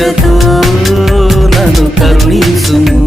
దీక్షతో నన్ను కరుణించుము.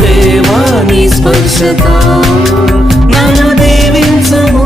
దేవాని స్పర్శతో నన్ను దీవించుము.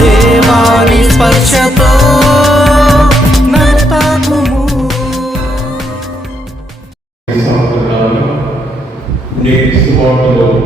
దేవాని స్పర్శతో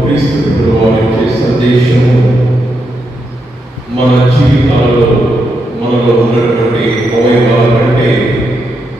క్రీస్తు వారు మన జీవితాల్లో మనలో ఉన్నటువంటి అవయవాల కంటే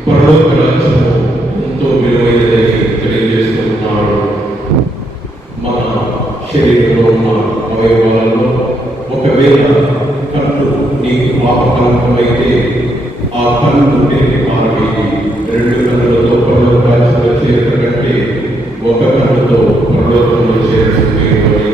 పరలోక రాజ్యము ఎంతో విలువైనదని తెలియజేస్తున్నాడు మన శరీరంలో ఉన్న అవయవాలలో ఒకవేళ కన్ను నీకు పాపకలంకమైతే ఆ కన్ను తిరిగి పారవేయి. రెండు కన్నులతో పరలోక రాజ్యంలో చేరట కంటే ఒక కన్నుతో పరలోకంలో చేరడం మేలు అని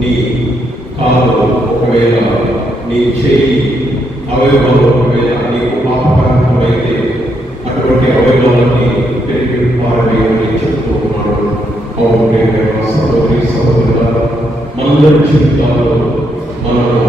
నీ కాదు ఒకవేళ నీ చేయి అవయవాలు ఒకవేళ నీకు పాపకరంకమైతే అటువంటి అవయవాలని తెలిపి పారవేయమని చెప్తూ ఉన్నాడు సహోదరి సహోదరుల మనందరి జీవితాల్లో మనము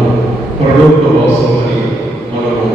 పరలోక వాసమని మనము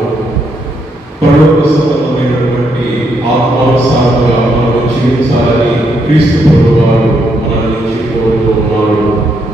పరలోక సంబంధమైనటువంటి ఆత్మానుసారంగా మనము జీవించాలని క్రీస్తు ప్రభు వారు మన నుంచి కోరుతూ ఉన్నారు.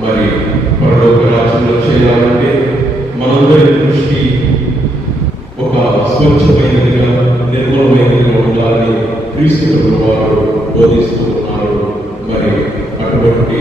మరి స్వచ్ఛమైనదిగా నిర్మలమైనదిగా ఉండాలని క్రీస్తు ప్రభు వారు బోధిస్తూ ఉన్నారు మరి అటువంటి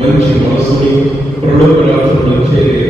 మంచి మనసుని పరలోక రాజ్యంలో చేరే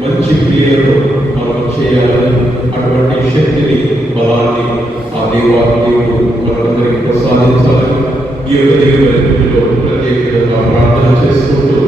మంచి క్రియలు మనం చేయాలని అటువంటి శక్తిని బలాన్ని ఆ దేవాది దేవుడు మనందరికీ ప్రసాదించాలని ఈ యొక్క దేవుని పూజలో ప్రత్యేకంగా ప్రార్థన చేసుకుంటూ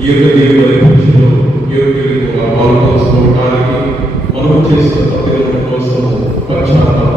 ఈ యొక్క దేవుని పూజలో యోగ్యులుగా పాల్గొనడానికి మనము చేసిన Pode falar.